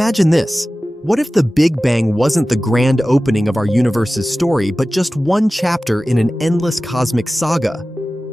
Imagine this. What if the Big Bang wasn't the grand opening of our universe's story, but just one chapter in an endless cosmic saga?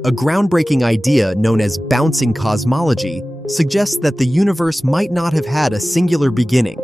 A groundbreaking idea known as bouncing cosmology suggests that the universe might not have had a singular beginning.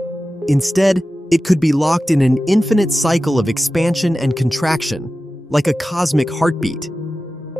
Instead, it could be locked in an infinite cycle of expansion and contraction, like a cosmic heartbeat.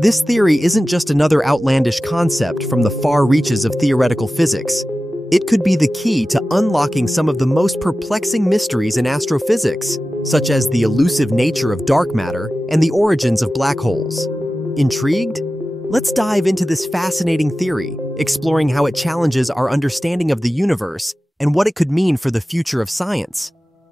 This theory isn't just another outlandish concept from the far reaches of theoretical physics. It could be the key to unlocking some of the most perplexing mysteries in astrophysics, such as the elusive nature of dark matter and the origins of black holes. Intrigued? Let's dive into this fascinating theory, exploring how it challenges our understanding of the universe and what it could mean for the future of science.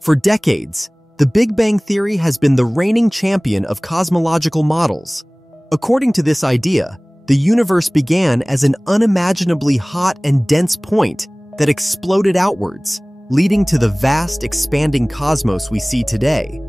For decades, the Big Bang Theory has been the reigning champion of cosmological models. According to this idea, the universe began as an unimaginably hot and dense point that exploded outwards, leading to the vast, expanding cosmos we see today.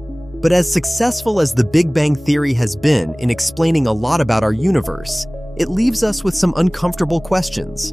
But as successful as the Big Bang Theory has been in explaining a lot about our universe, it leaves us with some uncomfortable questions.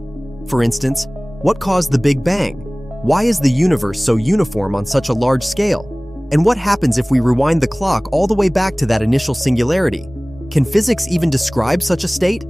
For instance, what caused the Big Bang? Why is the universe so uniform on such a large scale? And what happens if we rewind the clock all the way back to that initial singularity? Can physics even describe such a state?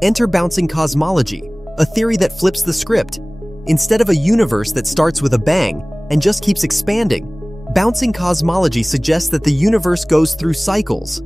Enter bouncing cosmology, a theory that flips the script. Instead of a universe that starts with a bang and just keeps expanding, bouncing cosmology suggests that the universe goes through cycles.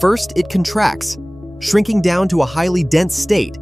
First, it contracts, shrinking down to a highly dense state,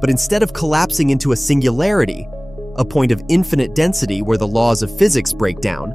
but instead of collapsing into a singularity, a point of infinite density where the laws of physics break down,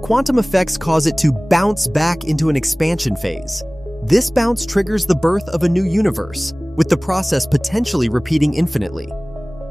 quantum effects cause it to bounce back into an expansion phase. This bounce triggers the birth of a new universe, with the process potentially repeating infinitely.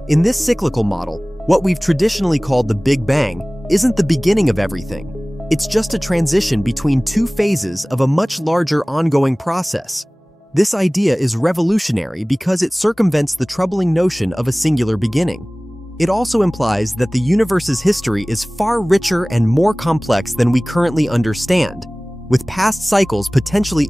In this cyclical model, what we've traditionally called the Big Bang isn't the beginning of everything. It's just a transition between two phases of a much larger ongoing process. This idea is revolutionary because it circumvents the troubling notion of a singular beginning. It also implies that the universe's history is far richer and more complex than we currently understand, with past cycles potentially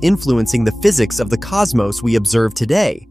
influencing the physics of the cosmos we observe today.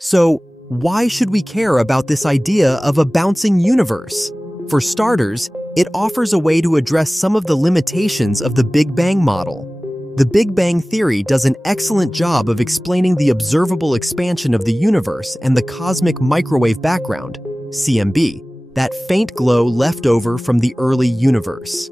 So, why should we care about this idea of a bouncing universe? For starters, it offers a way to address some of the limitations of the Big Bang model. The Big Bang Theory does an excellent job of explaining the observable expansion of the universe and the cosmic microwave background, CMB, that faint glow left over from the early universe.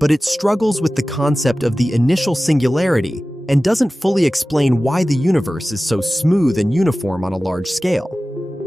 But it struggles with the concept of the initial singularity and doesn't fully explain why the universe is so smooth and uniform on a large scale.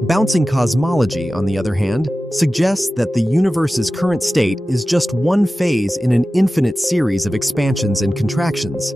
Bouncing cosmology, on the other hand, suggests that the universe's current state is just one phase in an infinite series of expansions and contractions.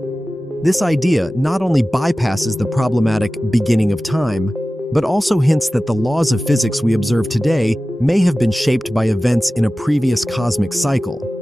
This idea not only bypasses the problematic beginning of time, but also hints that the laws of physics we observe today may have been shaped by events in a previous cosmic cycle.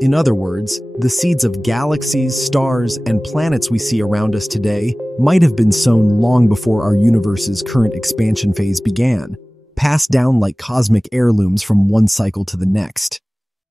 In other words, the seeds of galaxies, stars, and planets we see around us today might have been sown long before our universe's current expansion phase began, passed down like cosmic heirlooms from one cycle to the next.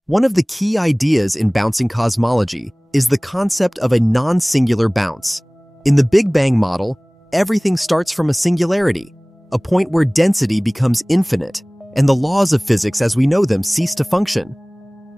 One of the key ideas in bouncing cosmology is the concept of a non-singular bounce. In the Big Bang model, everything starts from a singularity, a point where density becomes infinite, and the laws of physics as we know them cease to function.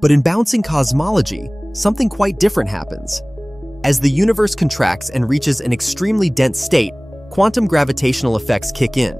But in bouncing cosmology, something quite different happens. As the universe contracts and reaches an extremely dense state, quantum gravitational effects kick in.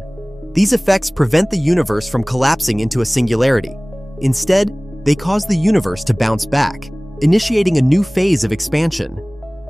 These effects prevent the universe from collapsing into a singularity. Instead, they cause the universe to bounce back, initiating a new phase of expansion.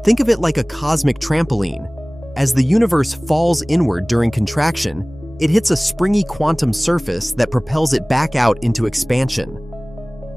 Think of it like a cosmic trampoline, as the universe falls inward during contraction, it hits a springy quantum surface that propels it back out into expansion.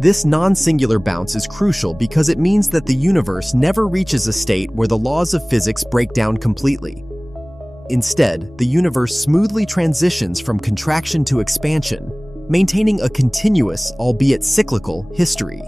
This non-singular bounce is crucial because it means that the universe never reaches a state where the laws of physics break down completely. Instead, the universe smoothly transitions from contraction to expansion, maintaining a continuous, albeit cyclical, history.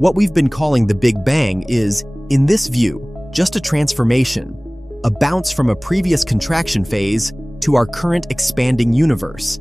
What we've been calling the Big Bang is, in this view, just a transformation, a bounce from a previous contraction phase to our current expanding universe.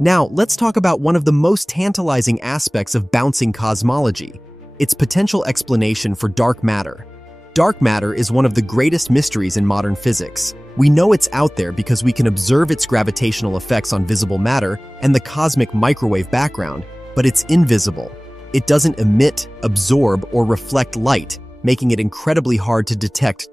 Now, let's talk about one of the most tantalizing aspects of bouncing cosmology, its potential explanation for dark matter. Dark matter is one of the greatest mysteries in modern physics. We know it's out there because we can observe its gravitational effects on visible matter and the cosmic microwave background, but it's invisible. It doesn't emit, absorb, or reflect light, making it incredibly hard to detect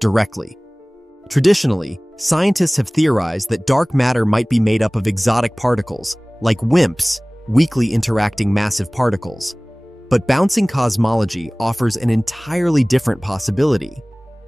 directly. Traditionally, scientists have theorized that dark matter might be made up of exotic particles, like WIMPs, weakly interacting massive particles. But bouncing cosmology offers an entirely different possibility.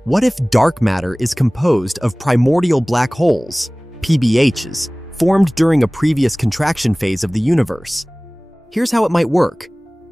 What if dark matter is composed of primordial black holes, PBHs, formed during a previous contraction phase of the universe? Here's how it might work.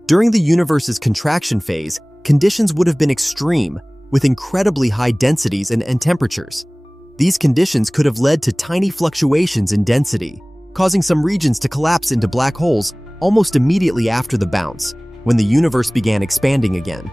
During the universe's contraction phase, conditions would have been extreme, with incredibly high densities and, and temperatures. These conditions could have led to tiny fluctuations in density, causing some regions to collapse into black holes almost immediately after the bounce, when the universe began expanding again.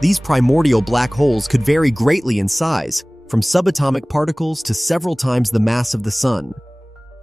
These primordial black holes could vary greatly in size, from subatomic particles to several times the mass of the Sun.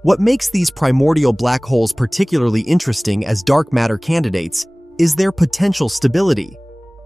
What makes these primordial black holes particularly interesting as dark matter candidates is their potential stability.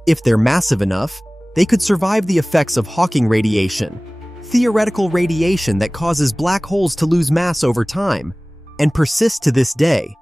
If they're massive enough, they could survive the effects of Hawking radiation, theoretical radiation that causes black holes to lose mass over time, and persist to this day.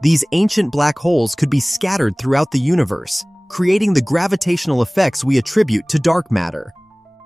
These ancient black holes could be scattered throughout the universe, creating the gravitational effects we attribute to dark matter.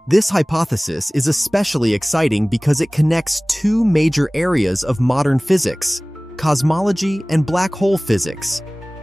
This hypothesis is especially exciting because it connects two major areas of modern physics, cosmology and black hole physics.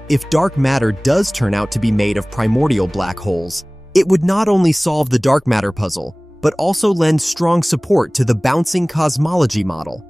If dark matter does turn out to be made of primordial black holes, it would not only solve the dark matter puzzle, but also lend strong support to the bouncing cosmology model.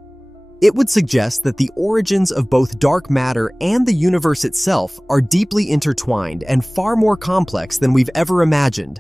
It would suggest that the origins of both dark matter and the universe itself are deeply intertwined and far more complex than we've ever imagined.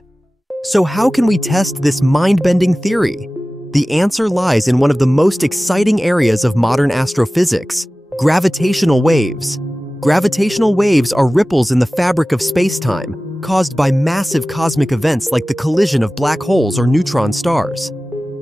So how can we test this mind-bending theory? The answer lies in one of the most exciting areas of modern astrophysics, gravitational waves. Gravitational waves are ripples in the fabric of space-time, caused by massive cosmic events like the collision of black holes or neutron stars.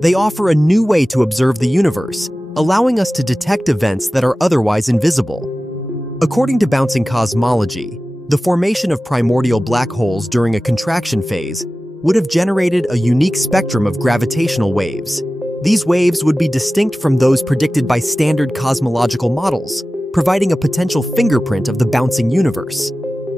They offer a new way to observe the universe, allowing us to detect events that are otherwise invisible. According to bouncing cosmology, the formation of primordial black holes during a contraction phase would have generated a unique spectrum of gravitational waves. These waves would be distinct from those predicted by standard cosmological models, providing a potential fingerprint of the bouncing universe.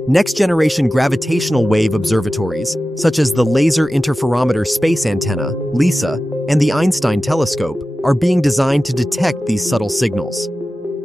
Next-generation gravitational wave observatories, such as the Laser Interferometer Space Antenna, LISA, and the Einstein Telescope, are being designed to detect these subtle signals.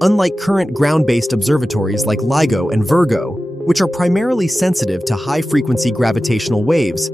Unlike current ground-based observatories like LIGO and Virgo, which are primarily sensitive to high-frequency gravitational waves,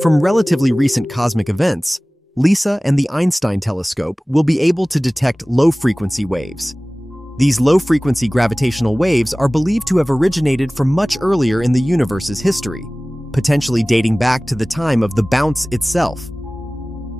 from relatively recent cosmic events, LISA and the Einstein telescope will be able to detect low-frequency waves. These low-frequency gravitational waves are believed to have originated from much earlier in the universe's history, potentially dating back to the time of the bounce itself.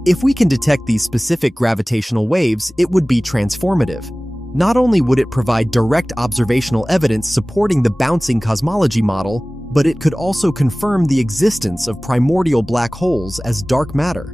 If we can detect these specific gravitational waves, it would be transformative. Not only would it provide direct observational evidence supporting the bouncing cosmology model, but it could also confirm the existence of primordial black holes as dark matter.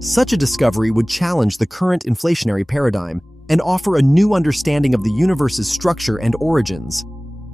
Such a discovery would challenge the current inflationary paradigm and offer a new understanding of the universe's structure and origins.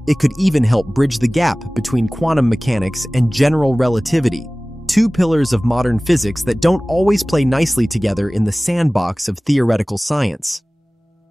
It could even help bridge the gap between quantum mechanics and general relativity, two pillars of modern physics that don't always play nicely together in the sandbox of theoretical science.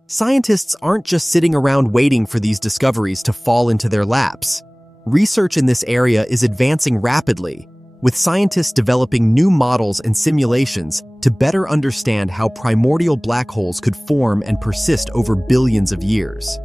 Scientists aren't just sitting around waiting for these discoveries to fall into their laps. Research in this area is advancing rapidly, with scientists developing new models and simulations to better understand how primordial black holes could form and persist over billions of years.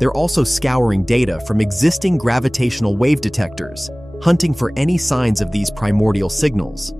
They're also scouring data from existing gravitational wave detectors hunting for any signs of these primordial signals.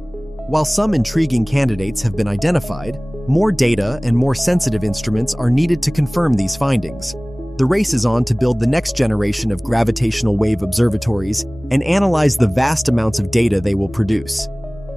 While some intriguing candidates have been identified, more data and more sensitive instruments are needed to confirm these findings. The race is on to build the next generation of gravitational wave observatories and analyze the vast amounts of data they will produce.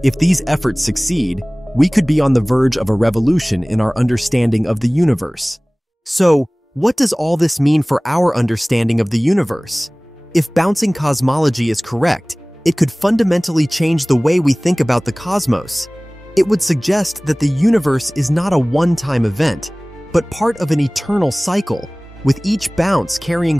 If these efforts succeed, we could be on the verge of a revolution in our understanding of the universe. So, what does all this mean for our understanding of the universe? If bouncing cosmology is correct, it could fundamentally change the way we think about the cosmos. It would suggest that the universe is not a one-time event, but part of an eternal cycle, with each bounce carrying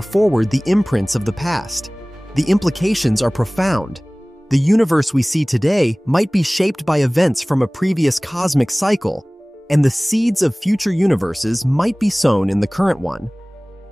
forward the imprints of the past. The implications are profound. The universe we see today might be shaped by events from a previous cosmic cycle, and the seeds of future universes might be sown in the current one.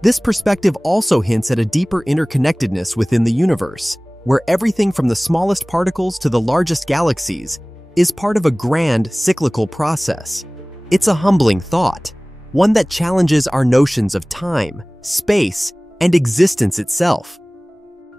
This perspective also hints at a deeper interconnectedness within the universe, where everything from the smallest particles to the largest galaxies is part of a grand cyclical process. It's a humbling thought, one that challenges our notions of time, space, and existence itself.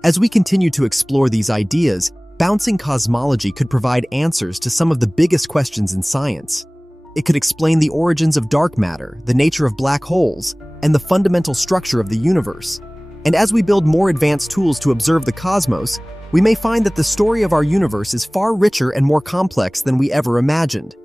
As we continue to explore these ideas, bouncing cosmology could provide answers to some of the biggest questions in science. It could explain the origins of dark matter, the nature of black holes, and the fundamental structure of the universe. And as we build more advanced tools to observe the cosmos, we may find that the story of our universe is far richer and more complex than we ever imagined.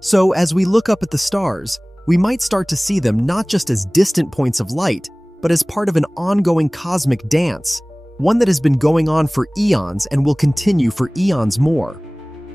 So, as we look up at the stars, we might start to see them not just as distant points of light, but as part of an ongoing cosmic dance, one that has been going on for eons and will continue for eons more.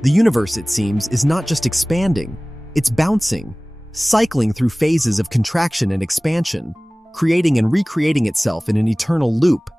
The universe, it seems, is not just expanding, it's bouncing, cycling through phases of contraction and expansion, creating and recreating itself in an eternal loop.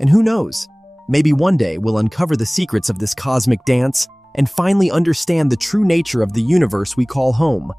And who knows, maybe one day we'll uncover the secrets of this cosmic dance and finally understand the true nature of the universe we call home.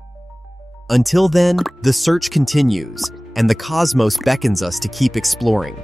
Until then, the search continues, and the cosmos beckons us to keep exploring.